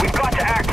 We've got to act.